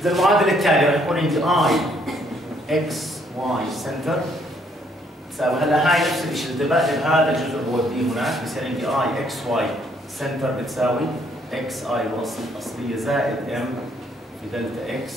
اذا المعادله التاليه راح يكون عندي I x y center تساوي هلا هاي نفس الشيء اللي بقلب هذا الجزء بوديه هناك بصير عندي I x y center بتساوي x I الاصليه زائد M في delta x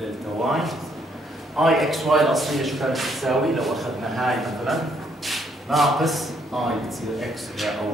delta y I x y الأصلية شو كانت تساوي؟ لو أخذنا هاي مثلا ناقص I بتصير x أو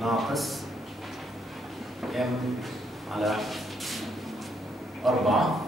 ناقص M على 4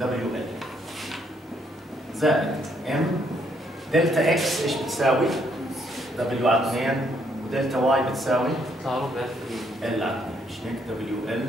W L زائد M delta x إيش بتساوي؟ W على 2 و delta y بتساوي؟ طاروا L على 2 مش هيك؟ دبليو ال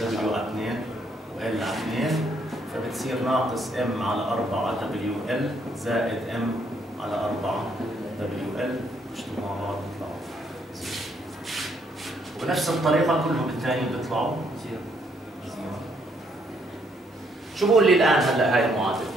دبليو على 2 وال على 2 فبتصير ناقص M على 4 W L زائد M على 4 W L اشتغلوا وبنفس الطريقة كلهم الثانيين بيطلعوا. zero شو بقول لي الآن هلا هاي المعادلة؟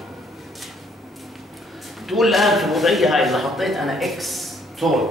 تقول الآن في الوضعية هاي إذا حطيت أنا إكس تورك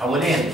حوالين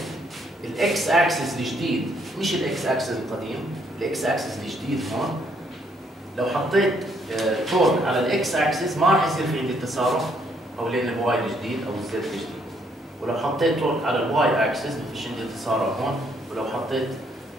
الاكس اكسس الجديد مش الاكس اكسس القديم الاكس اكسس الجديد هون. لو حطيت آه، torque على ال x axis ما راح يصير في عندي تسارع حوالين ال y الجديد أو ال z الجديد. ولو حطيت torque على ال y axis ما فيش عندي تسارع هون. ولو حطيت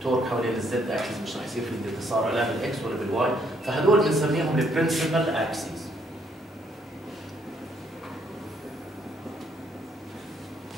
torque حوالين ال z axis مش راح يصير في تسارع لا بال x ولا بال y. فهدول بنسميهم ال principal axes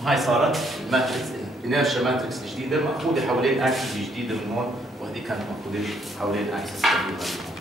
وهاي صارت ال matrix ال inertia matrix الجديدة مأخوذة حوالين axes جديده من هون وهذه كانت مأخوذة حوالين اكسس قديمه